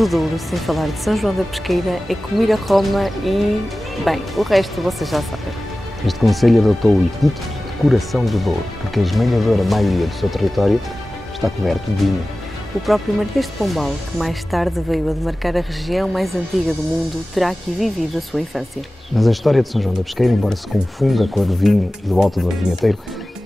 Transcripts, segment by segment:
Do Douro sem falar de São João da Pesqueira é comer a Roma e, bem, o resto vocês já sabem. Este Conselho adotou o epíteto de coração do Douro, porque a esmagadora maioria do seu território está coberto de vinho. O próprio Marquês de Pombal, que mais tarde veio a demarcar a região mais antiga do mundo, terá aqui vivido a sua infância. Mas a história de São João da Pesqueira, embora se confunda com a do vinho e do Alto Douro Vinheteiro,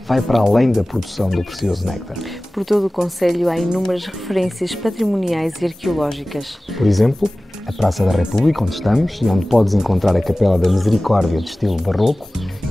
vai para além da produção do precioso néctar. Por todo o Conselho há inúmeras referências patrimoniais e arqueológicas. Por exemplo, a Praça da República, onde estamos, e onde podes encontrar a Capela da Misericórdia de estilo barroco,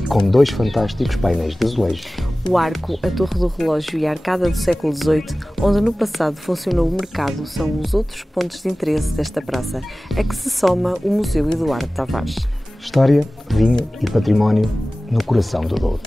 com dois fantásticos painéis de azulejo. O arco, a torre do relógio e a arcada do século XVIII, onde no passado funcionou o mercado, são os outros pontos de interesse desta praça, a que se soma o Museu Eduardo Tavares. História, vinho e património no coração do Douro.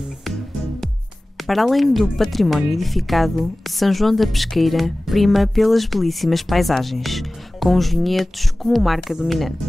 Para além do património edificado, São João da Pesqueira prima pelas belíssimas paisagens, com os vinhedos como marca dominante.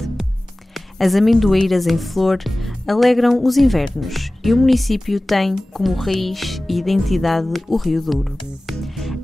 As amendoeiras em flor alegram os invernos e o município tem como raiz e identidade o Rio Douro.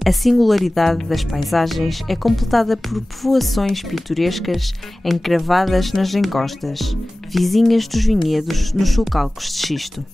A singularidade das paisagens é completada por povoações pitorescas encravadas nas encostas, vizinhas dos vinhedos nos sulcalcos de xisto.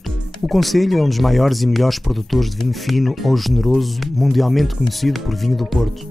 O Conselho é um dos maiores e melhores produtores de vinho fino ou generoso, mundialmente conhecido por Vinho do Porto.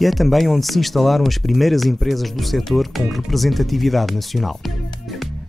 E é também onde se instalaram as primeiras empresas do setor com representatividade nacional.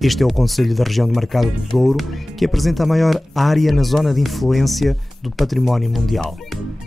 Este é o Conselho da região de Mercado do Douro, que apresenta a maior área na zona de influência do património mundial,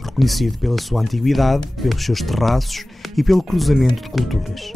reconhecido pela sua antiguidade, pelos seus terraços e pelo cruzamento de culturas.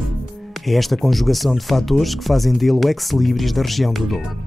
É esta conjugação de fatores que fazem dele o ex-libris da região do Douro.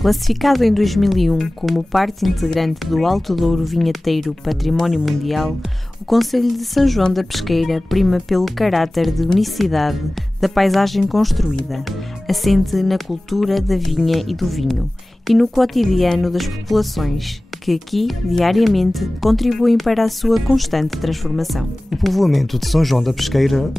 Classificado em 2001 como parte integrante do Alto Douro Vinheteiro Património Mundial, o Conselho de São João da Pesqueira prima pelo caráter de unicidade da paisagem construída, assente na cultura da vinha e do vinho e no cotidiano das populações, que aqui, diariamente, contribuem para a sua constante transformação. O povoamento de São João da Pesqueira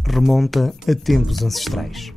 remonta a tempos ancestrais.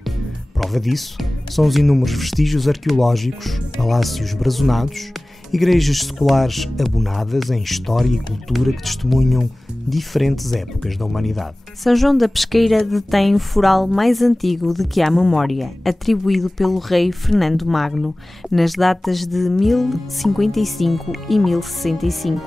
Prova disso são os inúmeros vestígios arqueológicos, palácios brazonados, igrejas seculares abonadas em história e cultura que testemunham diferentes épocas da humanidade. São João da Pesqueira detém o foral mais antigo de que há memória, atribuído pelo rei Fernando Magno nas datas de 1055 e 1065,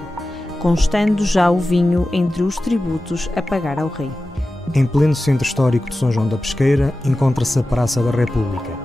constando já o vinho entre os tributos a pagar ao rei. Em pleno centro histórico de São João da Pesqueira encontra-se a Praça da República,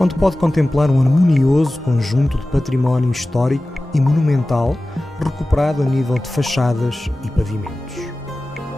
onde pode contemplar um harmonioso conjunto de património histórico e monumental recuperado a nível de fachadas e pavimentos.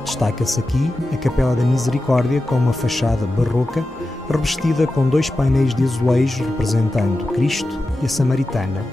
Destaca-se aqui a Capela da Misericórdia com uma fachada barroca revestida com dois painéis de azulejo representando Cristo e a Samaritana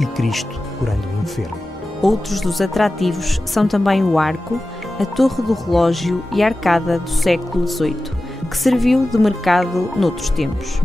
e Cristo curando o enfermo. Outros dos atrativos são também o arco, a torre do relógio e a arcada do século XVIII, que serviu de mercado noutros tempos.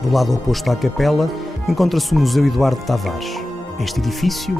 Do lado oposto à capela encontra-se o Museu Eduardo Tavares. Este edifício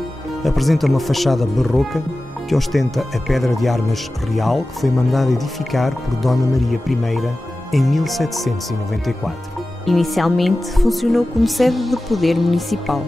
apresenta uma fachada barroca que ostenta a pedra de armas real que foi mandada edificar por Dona Maria I em 1794. Inicialmente funcionou como sede de poder municipal.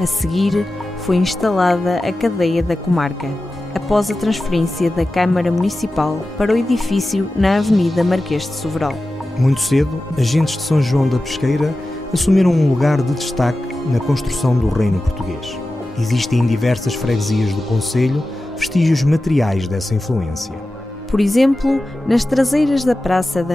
A seguir, foi instalada a cadeia da comarca, após a transferência da Câmara Municipal para o edifício na Avenida Marquês de Soveral. Muito cedo, agentes de São João da Pesqueira assumiram um lugar de destaque na construção do reino português. Existem em diversas freguesias do Conselho vestígios materiais dessa influência. Por exemplo, nas traseiras da Praça da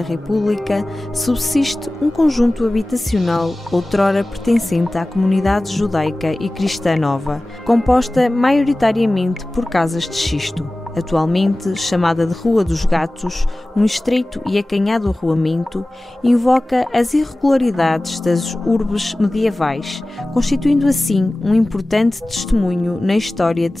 República subsiste um conjunto habitacional outrora pertencente à comunidade judaica e cristã nova, composta maioritariamente por casas de xisto. Atualmente chamada de Rua dos Gatos, um estreito e acanhado arruamento invoca as irregularidades das urbes medievais, constituindo assim um importante testemunho na história de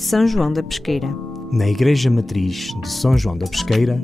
São João da Pesqueira. Na Igreja Matriz de São João da Pesqueira,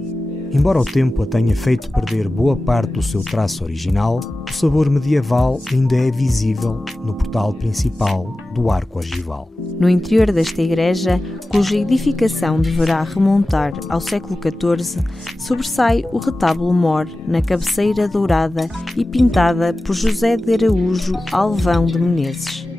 embora o tempo a tenha feito perder boa parte do seu traço original, o sabor medieval ainda é visível no portal principal do arco ogival. No interior desta igreja, cuja edificação deverá remontar ao século XIV, sobressai o retábulo mor na cabeceira dourada e pintada por José de Araújo Alvão de Menezes.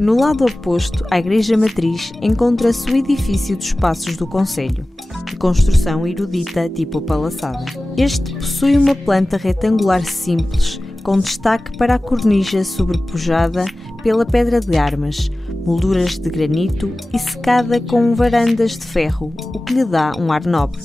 No lado oposto à Igreja Matriz encontra-se o edifício dos Passos do Conselho. de construção erudita tipo palaçada. Este possui uma planta retangular simples, com destaque para a cornija sobrepujada pela pedra de armas, molduras de granito e secada com varandas de ferro, o que lhe dá um ar nobre.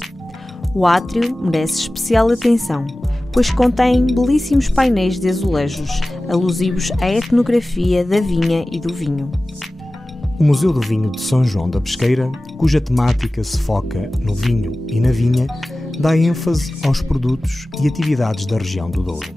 O átrio merece especial atenção, pois contém belíssimos painéis de azulejos, alusivos à etnografia da vinha e do vinho. O Museu do Vinho de São João da Pesqueira, cuja temática se foca no vinho e na vinha, dá ênfase aos produtos e atividades da região do Douro.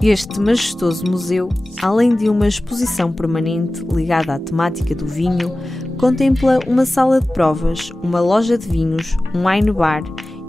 Este majestoso museu, além de uma exposição permanente ligada à temática do vinho, contempla uma sala de provas, uma loja de vinhos, um wine bar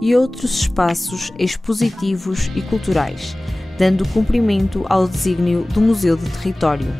e outros espaços expositivos e culturais, dando cumprimento ao desígnio do Museu de Território,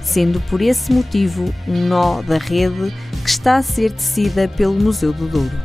sendo por esse motivo um nó da rede que está a ser tecida pelo Museu do Douro.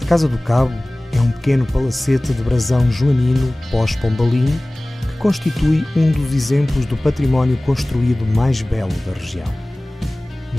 A Casa do Cabo é um pequeno palacete de brasão joanino pós-pombalino constitui um dos exemplos do património construído mais belo da região.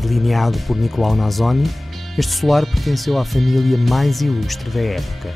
Delineado por Nicolau Nazoni, este solar pertenceu à família mais ilustre da época,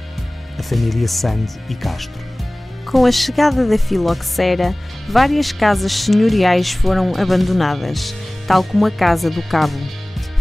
a família Sande e Castro. Com a chegada da filoxera, várias casas senhoriais foram abandonadas, tal como a Casa do Cabo,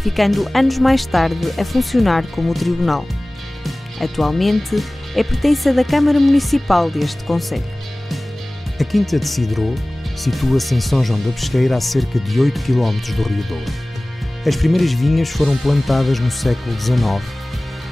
ficando anos mais tarde a funcionar como tribunal. Atualmente é pertença da Câmara Municipal deste Conselho. A Quinta de Cidrou situa-se em São João da Pesqueira a cerca de 8 km do Rio Douro. As primeiras vinhas foram plantadas no século XIX,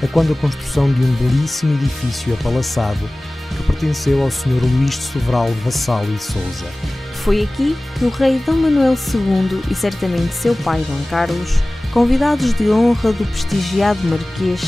a quando a construção de um belíssimo edifício apalaçado que pertenceu ao Sr. Luís de Sobral Vassal e Souza. Foi aqui que o rei Dom Manuel II e certamente seu pai Dom Carlos, convidados de honra do prestigiado marquês,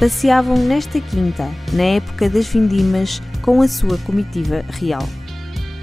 passeavam nesta quinta, na época das vindimas, com a sua comitiva real.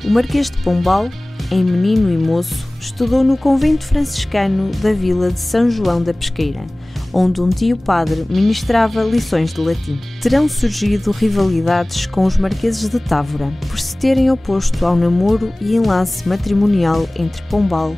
O Marquês de Pombal, em menino e moço, estudou no convento franciscano da vila de São João da Pesqueira, onde um tio padre ministrava lições de latim. Terão surgido rivalidades com os marqueses de Távora, por se terem oposto ao namoro e enlace matrimonial entre Pombal,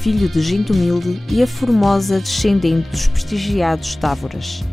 filho de gente humilde, e a formosa descendente dos prestigiados Távoras.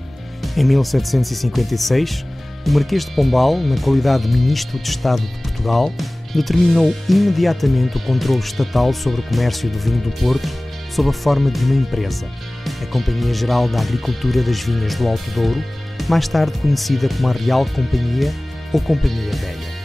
Em 1756, o Marquês de Pombal, na qualidade de Ministro de Estado de Portugal, determinou imediatamente o controle estatal sobre o comércio do vinho do Porto sob a forma de uma empresa, a Companhia Geral da Agricultura das Vinhas do Alto Douro, mais tarde conhecida como a Real Companhia ou Companhia Velha.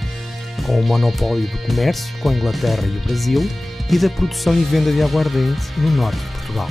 Com o monopólio do comércio com a Inglaterra e o Brasil e da produção e venda de aguardente no norte de Portugal.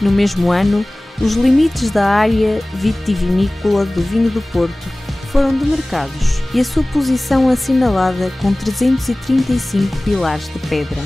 No mesmo ano, os limites da área vitivinícola do vinho do Porto foram demarcados e a sua posição assinalada com 335 pilares de pedra,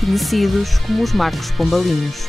conhecidos como os Marcos Pombalinos.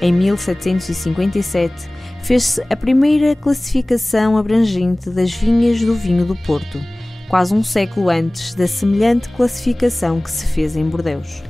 Em 1757, fez-se a primeira classificação abrangente das vinhas do vinho do Porto, quase um século antes da semelhante classificação que se fez em Bordeus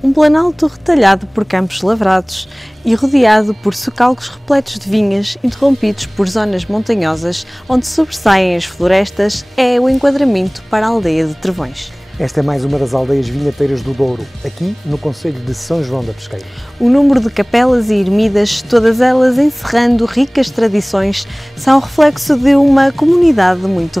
um planalto retalhado por campos lavrados e rodeado por socalcos repletos de vinhas, interrompidos por zonas montanhosas onde sobressaem as florestas, é o enquadramento para a aldeia de Trevões. Esta é mais uma das aldeias vinheteiras do Douro, aqui no Conselho de São João da Pesqueira. O número de capelas e ermidas, todas elas encerrando ricas tradições, são reflexo de uma comunidade muito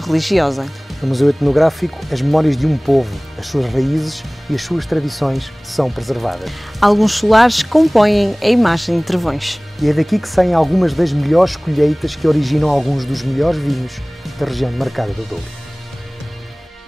religiosa. No Museu Etnográfico, as memórias de um povo, as suas raízes e as suas tradições são preservadas. Alguns solares compõem a imagem de Trevões. E é daqui que saem algumas das melhores colheitas que originam alguns dos melhores vinhos da região marcada do Douro.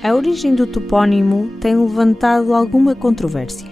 A origem do topónimo tem levantado alguma controvérsia.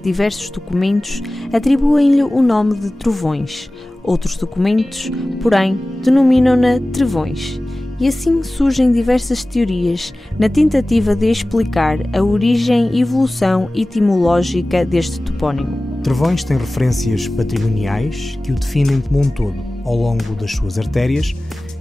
Diversos documentos atribuem-lhe o nome de Trovões. Outros documentos, porém, denominam-na Trevões e assim surgem diversas teorias na tentativa de explicar a origem e evolução etimológica deste topónimo. Trevões tem referências patrimoniais que o definem como um todo. Ao longo das suas artérias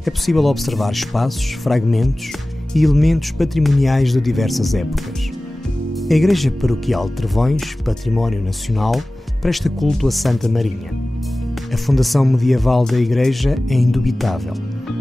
é possível observar espaços, fragmentos e elementos patrimoniais de diversas épocas. A Igreja Paroquial de Trevões, Património Nacional, presta culto a Santa Marinha. A fundação medieval da igreja é indubitável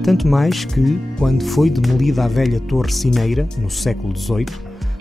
tanto mais que, quando foi demolida a velha Torre Cineira, no século XVIII,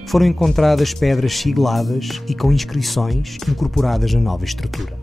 foram encontradas pedras sigladas e com inscrições incorporadas na nova estrutura.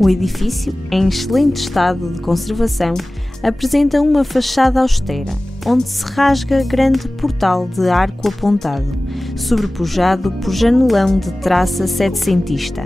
O edifício, em excelente estado de conservação, apresenta uma fachada austera, onde se rasga grande portal de arco apontado, sobrepujado por janelão de traça setecentista.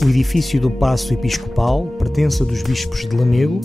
O edifício do Paço Episcopal, pertença dos bispos de Lamego,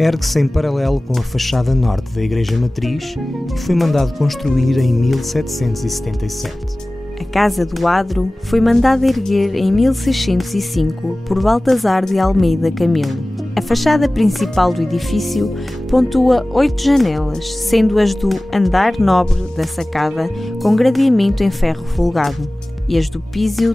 ergue-se em paralelo com a fachada norte da Igreja Matriz e foi mandado construir em 1777. A Casa do Adro foi mandada erguer em 1605 por Baltazar de Almeida Camilo. A fachada principal do edifício pontua oito janelas, sendo as do andar nobre da sacada com gradeamento em ferro folgado e as do písio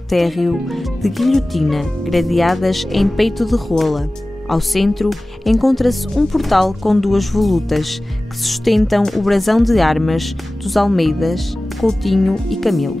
térreo de guilhotina, gradeadas em peito de rola. Ao centro encontra-se um portal com duas volutas que sustentam o brasão de armas dos Almeidas, Coutinho e Camilo.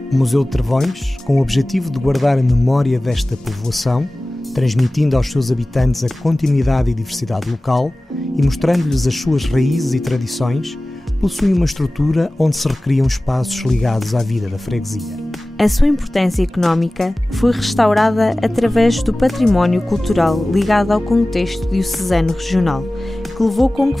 O Museu de Trevões, com o objetivo de guardar a memória desta povoação, transmitindo aos seus habitantes a continuidade e diversidade local e mostrando-lhes as suas raízes e tradições, possui uma estrutura onde se recriam espaços ligados à vida da freguesia. A sua importância económica foi restaurada através do património cultural ligado ao contexto diocesano regional, que levou com que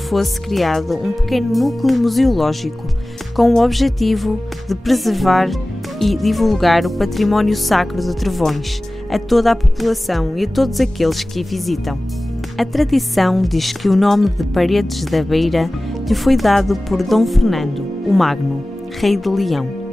fosse criado um pequeno núcleo museológico com o objetivo de preservar e divulgar o património sacro de Trevões a toda a população e a todos aqueles que a visitam. A tradição diz que o nome de Paredes da Beira lhe foi dado por Dom Fernando, o Magno, rei de Leão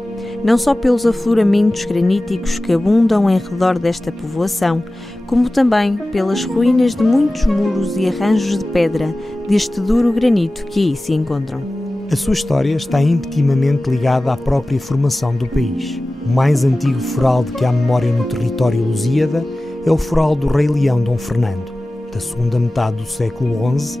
não só pelos afloramentos graníticos que abundam em redor desta povoação, como também pelas ruínas de muitos muros e arranjos de pedra deste duro granito que aí se encontram. A sua história está intimamente ligada à própria formação do país. O mais antigo foral de que há memória no território lusíada é o foral do Rei Leão Dom Fernando, da segunda metade do século XI,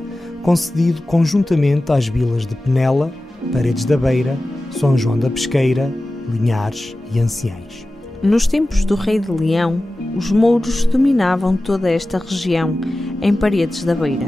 concedido conjuntamente às vilas de Penela, Paredes da Beira, São João da Pesqueira, Linhares e Anciães. Nos tempos do Rei de Leão, os mouros dominavam toda esta região em paredes da beira,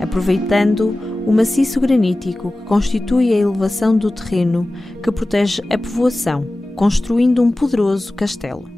aproveitando o maciço granítico que constitui a elevação do terreno que protege a povoação, construindo um poderoso castelo.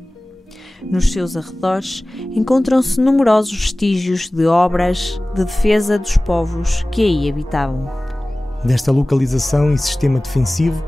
Nos seus arredores encontram-se numerosos vestígios de obras de defesa dos povos que aí habitavam. Desta localização e sistema defensivo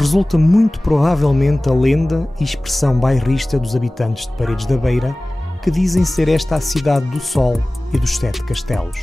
resulta muito provavelmente a lenda e expressão bairrista dos habitantes de Paredes da Beira, que dizem ser esta a cidade do Sol e dos Sete Castelos,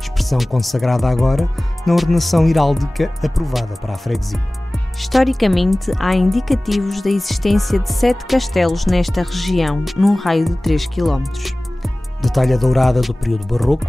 expressão consagrada agora na ordenação heráldica aprovada para a freguesia. Historicamente, há indicativos da existência de sete castelos nesta região, num raio de 3 km. Detalhe dourada do período barroco,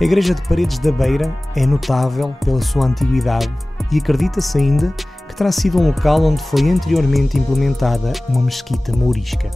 a Igreja de Paredes da Beira é notável pela sua antiguidade e acredita-se ainda que terá sido um local onde foi anteriormente implementada uma mesquita mourisca.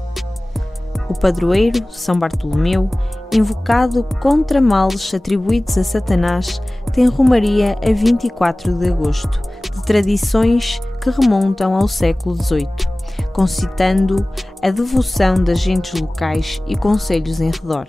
O padroeiro, São Bartolomeu, invocado contra males atribuídos a Satanás, tem romaria a 24 de agosto, de tradições que remontam ao século XVIII, concitando a devoção das gentes locais e conselhos em redor.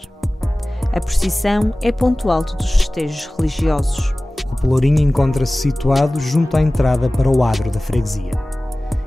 A procissão é ponto alto dos festejos religiosos. O pelourinho encontra-se situado junto à entrada para o adro da freguesia.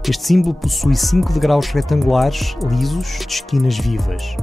Este símbolo possui cinco degraus retangulares, lisos, de esquinas vivas.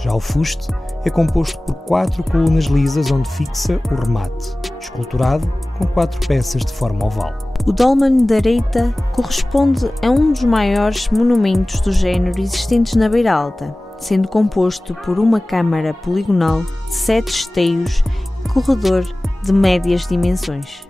Já o fuste é composto por quatro colunas lisas onde fixa o remate, esculturado com quatro peças de forma oval. O dolmen da Areita corresponde a um dos maiores monumentos do género existentes na Beira Alta, sendo composto por uma câmara poligonal sete esteios e corredor de médias dimensões.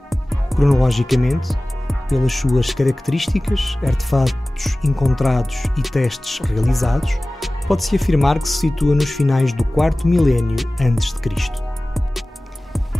Cronologicamente, pelas suas características, artefatos encontrados e testes realizados, pode-se afirmar que se situa nos finais do quarto milénio antes de Cristo.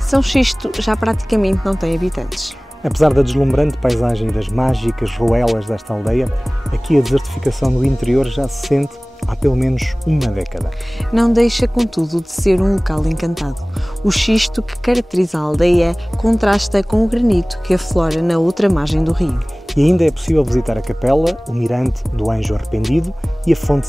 São Xisto já praticamente não tem habitantes. Apesar da deslumbrante paisagem das mágicas ruelas desta aldeia, aqui a desertificação do interior já se sente há pelo menos uma década. Não deixa, contudo, de ser um local encantado. O xisto que caracteriza a aldeia contrasta com o granito que aflora na outra margem do rio. E ainda é possível visitar a capela, o mirante do Anjo Arrependido e a fonte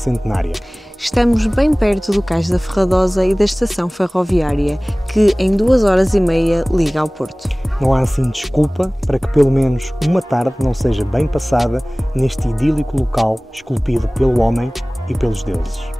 centenária. Estamos bem perto do Cais da Ferradosa e da estação ferroviária, que em duas horas e meia liga ao Porto. Não há assim desculpa para que pelo menos uma tarde não seja bem passada neste idílico local esculpido pelo homem e pelos deuses.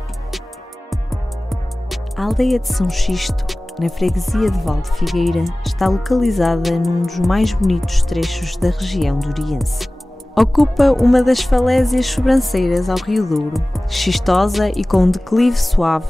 A aldeia de São Xisto na freguesia de Val de Figueira, está localizada num dos mais bonitos trechos da região do Oriense. Ocupa uma das falésias sobranceiras ao Rio Douro, xistosa e com um declive suave,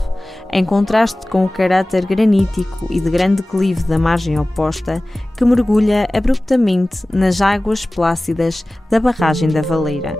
em contraste com o caráter granítico e de grande declive da margem oposta, que mergulha abruptamente nas águas plácidas da barragem da Valeira.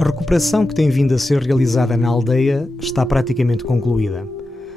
A recuperação que tem vindo a ser realizada na aldeia está praticamente concluída.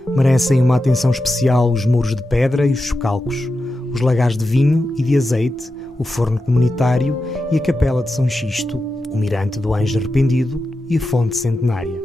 Merecem uma atenção especial os muros de pedra e os chocalcos, os lagares de vinho e de azeite, o forno comunitário e a capela de São Xisto, o mirante do Anjo Arrependido e a fonte centenária.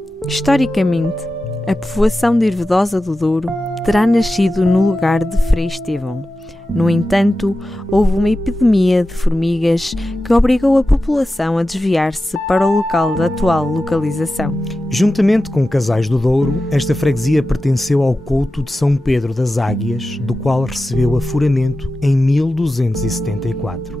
Historicamente, a povoação de Irvedosa do Douro terá nascido no lugar de Frei Estevão. No entanto, houve uma epidemia de formigas que obrigou a população a desviar-se para o local da atual localização. Juntamente com Casais do Douro, esta freguesia pertenceu ao couto de São Pedro das Águias, do qual recebeu afuramento em 1274.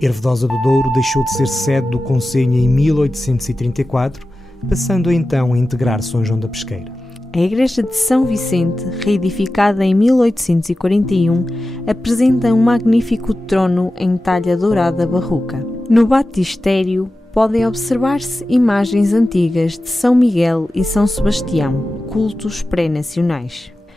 Ervedosa do Douro deixou de ser sede do Conselho em 1834, passando então a integrar São João da Pesqueira. A Igreja de São Vicente, reedificada em 1841, apresenta um magnífico trono em talha dourada barroca. No batistério podem observar-se imagens antigas de São Miguel e São Sebastião, cultos pré-nacionais.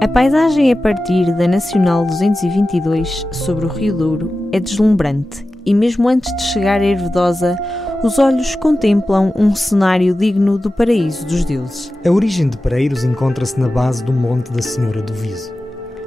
A paisagem a partir da Nacional 222 sobre o Rio Douro é deslumbrante e mesmo antes de chegar a Ervedosa, os olhos contemplam um cenário digno do paraíso dos deuses. A origem de Pereiros encontra-se na base do Monte da Senhora do Viso,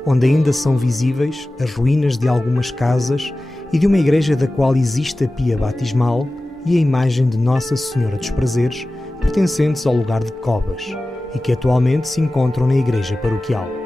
onde ainda são visíveis as ruínas de algumas casas e de uma igreja da qual existe a pia batismal e a imagem de Nossa Senhora dos Prazeres, pertencentes ao lugar de Cobas, e que atualmente se encontram na igreja paroquial.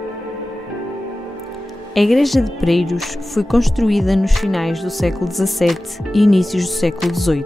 A Igreja de Pereiros foi construída nos finais do século XVII e inícios do século XVIII,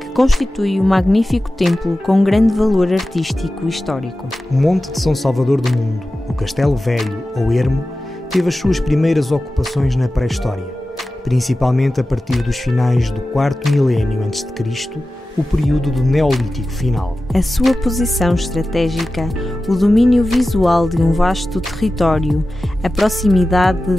que constitui um magnífico templo com grande valor artístico e histórico. O Monte de São Salvador do Mundo, o Castelo Velho ou Ermo, teve as suas primeiras ocupações na pré-história, principalmente a partir dos finais do quarto milénio antes de Cristo o período do Neolítico final. A sua posição estratégica, o domínio visual de um vasto território, a proximidade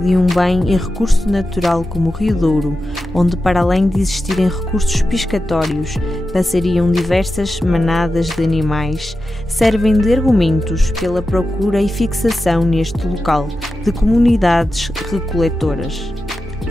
de um bem e recurso natural como o Rio Douro, onde para além de existirem recursos piscatórios, passariam diversas manadas de animais, servem de argumentos pela procura e fixação neste local de comunidades recoletoras.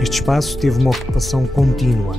Este espaço teve uma ocupação contínua,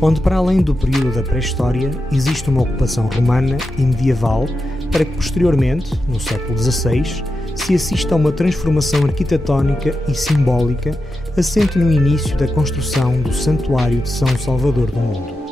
onde, para além do período da pré-história, existe uma ocupação romana e medieval, para que posteriormente, no século XVI, se assista a uma transformação arquitetónica e simbólica assente no início da construção do Santuário de São Salvador do Mundo.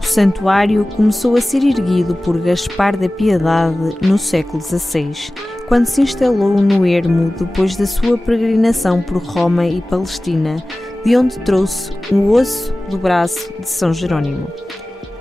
O santuário começou a ser erguido por Gaspar da Piedade no século XVI, quando se instalou no Ermo depois da sua peregrinação por Roma e Palestina, de onde trouxe o osso do braço de São Jerônimo.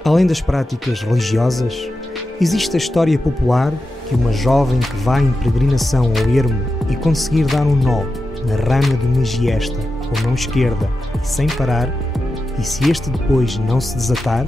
Além das práticas religiosas, existe a história popular que uma jovem que vai em peregrinação ao ermo e conseguir dar um nó na rama de uma giesta com a mão esquerda e sem parar, e se este depois não se desatar,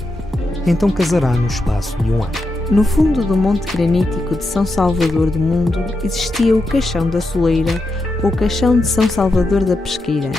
então casará no espaço de um ano. No fundo do Monte Granítico de São Salvador do Mundo existia o Caixão da Soleira ou Caixão de São Salvador da Pesqueira,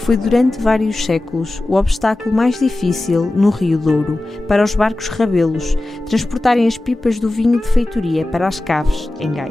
foi durante vários séculos o obstáculo mais difícil no Rio Douro para os barcos rabelos transportarem as pipas do vinho de feitoria para as caves em Gaia.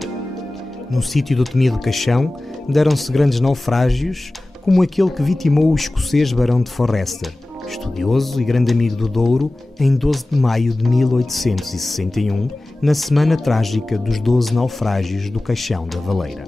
No sítio do temido Caixão deram-se grandes naufrágios, como aquele que vitimou o escocês Barão de Forrester, estudioso e grande amigo do Douro, em 12 de maio de 1861, na semana trágica dos 12 naufrágios do Caixão da Valeira.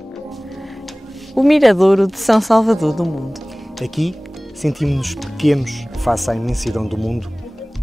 O Miradouro de São Salvador do Mundo. Aqui sentimos-nos pequenos face à imensidão do mundo,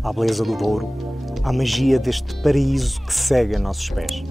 à beleza do Douro, à magia deste paraíso que segue a nossos pés.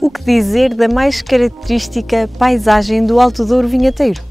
O que dizer da mais característica paisagem do Alto Douro vinheteiro?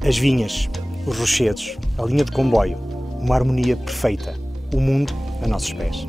As vinhas, os rochedos, a linha de comboio, uma harmonia perfeita, o mundo a nossos pés.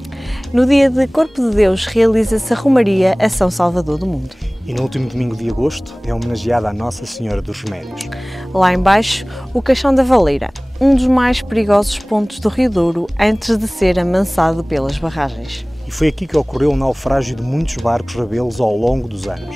No dia de Corpo de Deus realiza-se a Romaria a São Salvador do Mundo. E no último domingo de agosto é homenageada a Nossa Senhora dos Remédios. Lá embaixo, o Caixão da Valeira, um dos mais perigosos pontos do Rio Douro antes de ser amansado pelas barragens. E foi aqui que ocorreu o naufrágio de muitos barcos rebelos ao longo dos anos.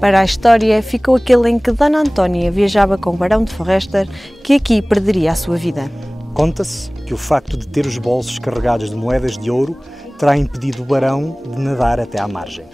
Para a história ficou aquele em que Dona Antónia viajava com o Barão de Forrester, que aqui perderia a sua vida. Conta-se que o facto de ter os bolsos carregados de moedas de ouro terá impedido o Barão de nadar até à margem.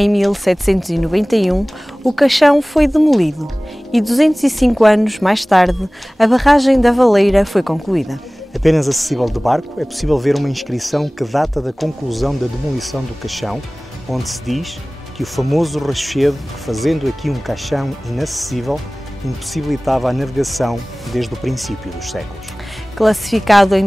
Em 1791, o caixão foi demolido e 205 anos mais tarde, a barragem da Valeira foi concluída. Apenas acessível de barco, é possível ver uma inscrição que data da conclusão da demolição do caixão, onde se diz que o famoso Rachedo, que fazendo aqui um caixão inacessível, impossibilitava a navegação desde o princípio dos séculos. Classificado em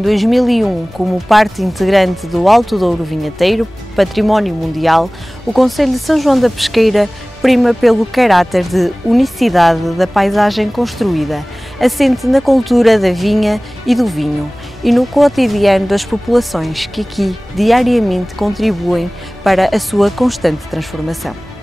2001 como parte integrante do Alto Douro Vinheteiro, Património Mundial, o Conselho de São João da Pesqueira prima pelo caráter de unicidade da paisagem construída, assente na cultura da vinha e do vinho e no cotidiano das populações que aqui diariamente contribuem para a sua constante transformação.